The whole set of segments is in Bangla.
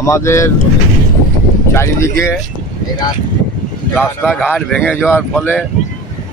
আমাদের চারিদিকে রাস্তাঘাট ভেঙে যাওয়ার ফলে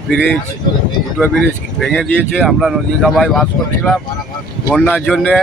ব্রিজ, দুটো ব্রিজ ভেঙে দিয়েছে। আমরা নদীগামায় বাস করছিলাম। বন্যার জন্যে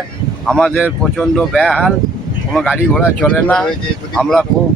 আমাদের প্রচণ্ড বেহাল কোনো গাড়ি ঘোড়া চলে না। আমরা খুব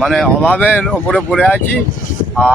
মানে অভাবের ওপরে পড়ে আছি।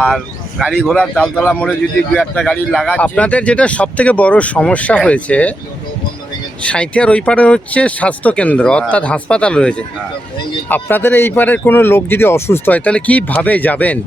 আর গাড়ি ঘোড়া তালতলা মোড়ে যদি দু একটা গাড়ি লাগাচ্ছি, আপনাদের যেটা সব থেকে বড় সমস্যা হয়েছে সাঁইথিয়ার ওই পারে হচ্ছে স্বাস্থ্যকেন্দ্র অর্থাৎ হাসপাতাল রয়েছে। আপনাদের এই পারের কোনো লোক যদি অসুস্থ হয় তাহলে কীভাবে যাবেন?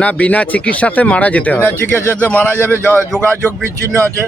না বিনা চিকিৎসাতে মারা যেতে বিনা হবে? চিকিৎসাতে মারা যাবে যোগাযোগ বিচ্ছিন্ন আছে।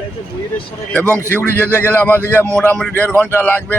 এবং সিউড়ি যেতে গেলে আমাদেরকে মোটামুটি দেড় ঘণ্টা লাগবে।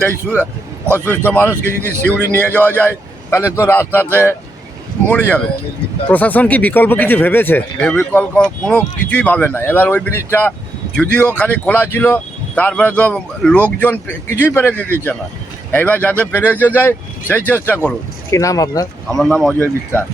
সেই অসুস্থ মানুষকে যদি সিউড়ি নিয়ে যাওয়া যায় তাহলে তো রাস্তাতে মরে যাবে। প্রশাসন কি বিকল্প কিছু ভেবেছে? বিকল্প কোনো কিছুই ভাবে না। এবার ওই ব্রিজটা যদিও খালি খোলা ছিল তারপরে তো লোকজন কিছুই পেরে দিতে না। এইবার যাতে পেরে যায় সেই চেষ্টা করুন। কি নাম আপনার? আমার নাম অজয় বিশ্বাস